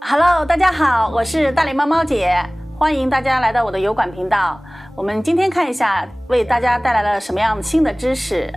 Hello，大家好，我是大脸猫猫姐，欢迎大家来到我的油管频道。我们今天看一下，为大家带来了什么样新的知识？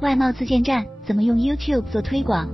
外贸自建站怎么用 YouTube 做推广？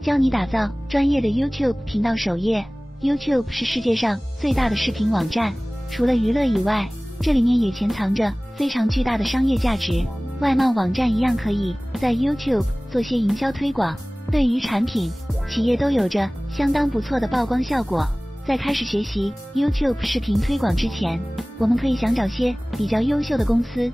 教你打造专业的 YouTube 频道首页。YouTube 是世界上最大的视频网站，除了娱乐以外，这里面也潜藏着非常巨大的商业价值。外贸网站一样可以在 YouTube 做些营销推广，对于产品、企业都有着相当不错的曝光效果。在开始学习 YouTube 视频推广之前，我们可以想找些比较优秀的公司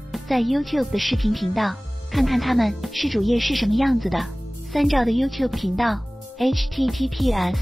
在 YouTube 的视频频道，看看他们是主页是什么样子的。三兆的 YouTube 频道，https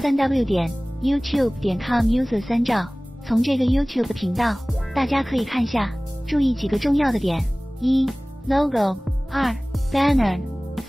三 w 点 youtube 点 com user 三兆。从这个 YouTube 频道，大家可以看下，注意几个重要的点：一、logo；二、banner；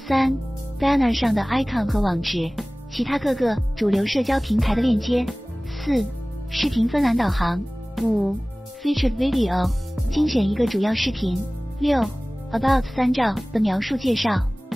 三、banner 上的 icon 和网址，其他各个主流社交平台的链接；四、视频分栏导航；五、featured video，精选一个主要视频；六、about 三兆的描述介绍；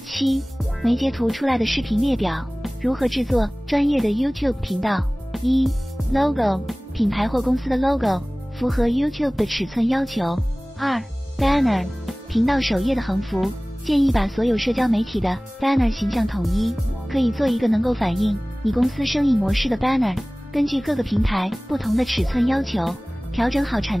七、没截图出来的视频列表。如何制作专业的 YouTube 频道？一、logo。品牌或公司的 logo 符合 YouTube 的尺寸要求。二，banner，频道首页的横幅，建议把所有社交媒体的 banner 形象统一，可以做一个能够反映你公司生意模式的 banner。根据各个平台不同的尺寸要求，调整好产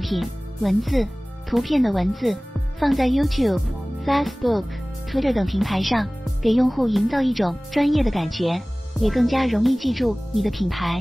品、文字、图片的文字，放在 YouTube、Facebook、Twitter 等平台上，给用户营造一种专业的感觉，也更加容易记住你的品牌。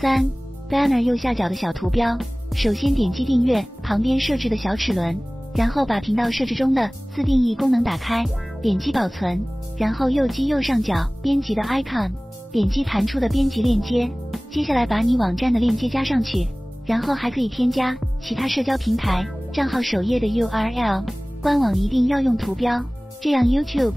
三。banner 右下角的小图标，首先点击订阅，旁边设置的小齿轮，然后把频道设置中的自定义功能打开，点击保存，然后右击右上角编辑的 icon，点击弹出的编辑链接，接下来把你网站的链接加上去，然后还可以添加其他社交平台账号首页的 URL，官网一定要用图标，这样 YouTube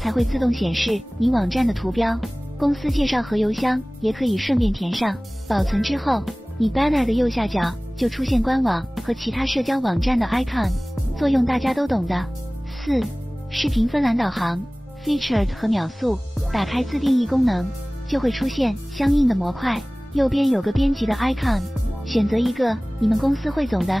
才会自动显示你网站的图标。公司介绍和邮箱也可以顺便填上。保存之后，你 banner 的右下角就出现官网和其他社交网站的 icon，作用大家都懂的。四、视频分栏导航，featured 和秒速，打开自定义功能，就会出现相应的模块。右边有个编辑的 icon，选择一个你们公司汇总的。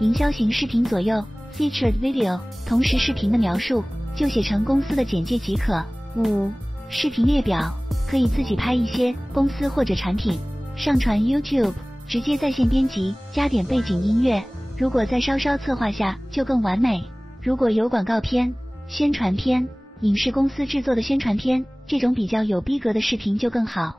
营销型视频左右。Featured video，同时视频的描述。就写成公司的简介即可。五、视频列表。可以自己拍一些公司或者产品，上传 YouTube，直接在线编辑，加点背景音乐。如果再稍稍策划下，就更完美。如果有广告片、宣传片、影视公司制作的宣传片，这种比较有逼格的视频就更好。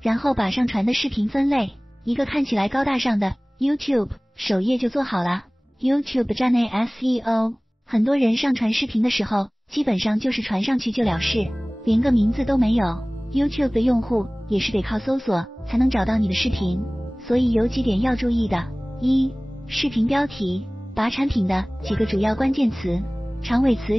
然后把上传的视频分类，一个看起来高大上的 YouTube 首页就做好了。YouTube 站内 SEO，很多人上传视频的时候，基本上就是传上去就了事，连个名字都没有。YouTube 的用户也是得靠搜索才能找到你的视频，所以有几点要注意的：一、视频标题，把产品的几个主要关键词、长尾词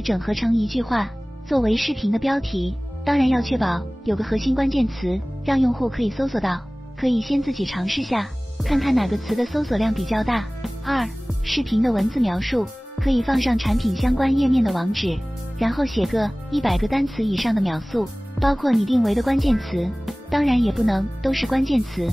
整合成一句话作为视频的标题，当然要确保有个核心关键词让用户可以搜索到，可以先自己尝试下，看看哪个词的搜索量比较大。二、视频的文字描述，可以放上产品相关页面的网址，然后写个一百个单词以上的秒速。包括你定为的关键词，当然也不能都是关键词。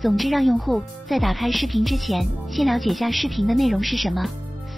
总之，让用户在打开视频之前，先了解下视频的内容是什么。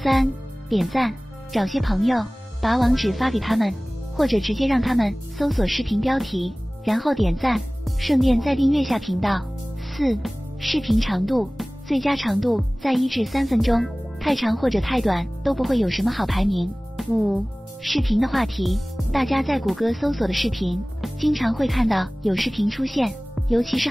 三、点赞，找些朋友，把网址发给他们，或者直接让他们搜索视频标题，然后点赞，顺便再订阅下频道。四、视频长度，最佳长度在一至三分钟，太长或者太短都不会有什么好排名。五、视频的话题。大家在谷歌搜索的视频，经常会看到有视频出现，尤其是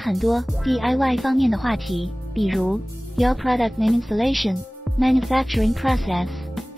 很多 DIY 方面的话题，比如 Your product name installation, manufacturing process,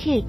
tips,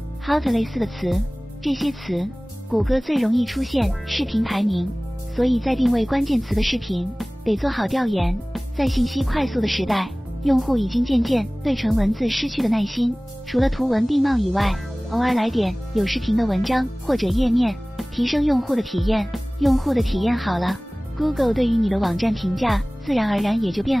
how to 类似的词。这些词，谷歌最容易出现视频排名，所以在定位关键词的视频，得做好调研。在信息快速的时代，用户已经渐渐对纯文字失去了耐心，除了图文并茂以外。偶尔来点有视频的文章或者页面，提升用户的体验。用户的体验好了，Google 对于你的网站评价自然而然也就变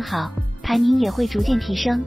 好，排名也会逐渐提升。